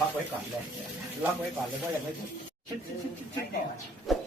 ล็อกไว้ก่อนเลยล็อกไว้ก่อนเลยเพราะยังไม่ถึงชิดชิดชิดชิดชิดก่อน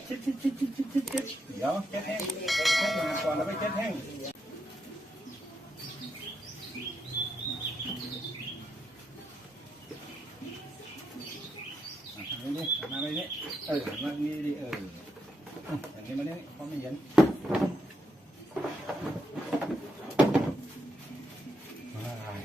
ชิดชิดชิดชิดชิดชิดชิดเดี๋ยวเช็ดแห้งเช็ดมาก่อนแล้วไปเช็ดแห้งอะทางนี้ดิมาไม่นี่เออมานี่ดิเอออย่างนี้มาเนี่ยเพราะไม่เห็นว้าย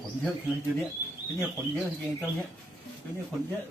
ขนเยอะเลยตัวเนี้ย ตัวเนี้ยขนเยอะจริงๆเจ้าเนี้ยตัวเนี้ยขนเยอะ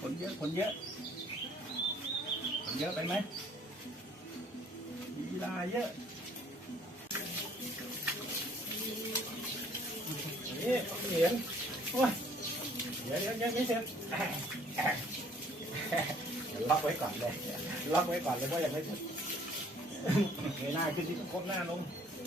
ขนเยอะขนเยอะขนเยอะไปไหมลีลาเยอะนี่เหรียญโอ้ยเดี๋ยวเดี๋ยวยังไม่เสร็จล็อกไว้ก่อนเลยล็อกไว้ก่อนเลยเพราะยังไม่เสร็จเงยหน้าขึ้นที่ก้มหน้าลง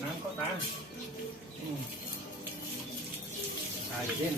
น้ำเข้าตาาอย่าเล่น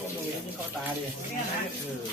ก้มลงนี่เข้าตาดิเออ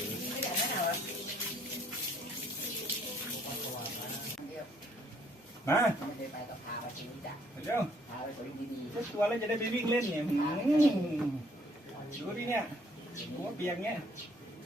มาไม่ได้ไปก็พาไปที่รู้จักเดี๋ยวพาไปสวนดีเช็ดตัวแล้วจะได้ไปวิ่งเล่นเนี่ยหืมดูดิเนี่ยหัวเปียกเนี่ย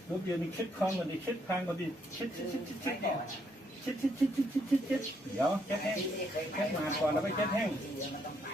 หัวเปียกนี่ชิดคลองก่อนดิชิดคางก่อนดิชิดชิดชิดชิดๆชิดก่ก่ออนน ชิดชิดชิดชิดชิดชิดชิดเดี๋ยวเช็ดแห้งเช็ดมาก่อนแล้วไปเช็ดแห้ง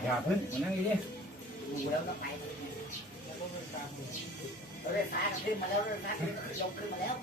อย่าพึ่งมานั่งดิดูแล้วต้องไปรถไฟฟ้าขึ้นมาแล้วรถไฟฟ้าลงขึ้นมาแล้ว